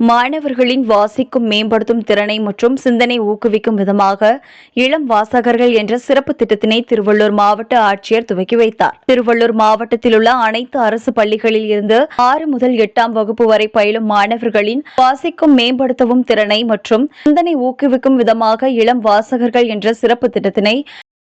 மாணவர்களின் வாசிக்கும் மேம்படுத்தும் திறனை மற்றும் சிந்தனை ஊக்குவிக்கும் விதமாக இளம் வாசகர்கள் என்ற சிறப்பு திட்டத்தினை திருவள்ளூர் மாவட்ட ஆட்சியர் துவக்கி வைத்தார். திருவள்ளூர் மாவட்டத்தில் உள்ள அனைத்து அரசு பள்ளிகளில் இருந்து ஆறு முதல் எட்டாம் வகுப்பு வரை பயிலும் மாணவர்களின் வாசிக்கும் மேம்படுத்தவும் திறனை மற்றும் சிந்தனை ஊக்குவிக்கும் விதமாக இளம் வாசகர்கள் என்ற சிறப்பு திட்டத்தினை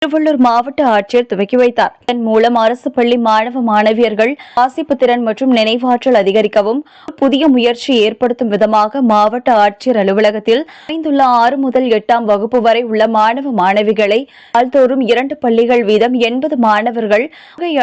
திருவள்ளூர் மாவட்ட ஆட்சியர் துவக்கி வைத்தார். இதன் மூலம் அரசு பள்ளி மாணவ மாணவியர்கள் வாசிப்பு திறன் மற்றும் நினைவாற்றல் அதிகரிக்கவும் புதிய முயற்சி ஏற்படுத்தும் விதமாக மாவட்ட ஆட்சியர் அலுவலகத்தில் அமைந்துள்ள ஆறு முதல் எட்டாம் வகுப்பு வரை உள்ள மாணவ மாணவிகளை நாள்தோறும் இரண்டு பள்ளிகள் வீதம் எண்பது மாணவர்கள்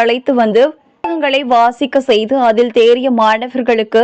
அழைத்து வந்து புத்தகங்களை வாசிக்க செய்து அதில் தேறிய மாணவர்களுக்கு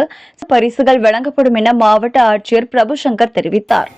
பரிசுகள் வழங்கப்படும் என மாவட்ட ஆட்சியர் பிரபு சங்கர் தெரிவித்தார்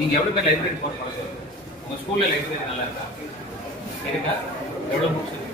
நீங்க எவ்வளவு பேர் லைப்ரரி போற பழக்கம் உங்க ஸ்கூல்ல லைப்ரரி நல்லா இருக்கா? இருக்கா? எவ்வளவு புக்ஸ் இருக்கு?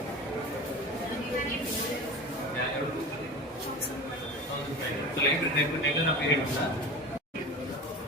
லைப்ரரி ரெகுலர் பீரியட் உண்டா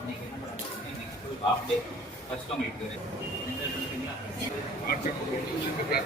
நீங்க என்ன பண்ணுங்க நீங்க ஹாஃப் டே ஃபர்ஸ்ட் உங்களுக்கு என்ஜாய்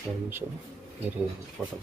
ஒரு நிமிஷம். இரு ஃபோட்டோ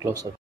க்ளோஸ் அப்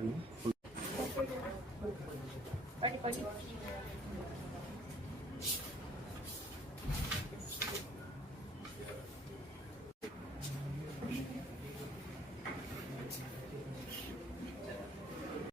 음. 빨리 빨리.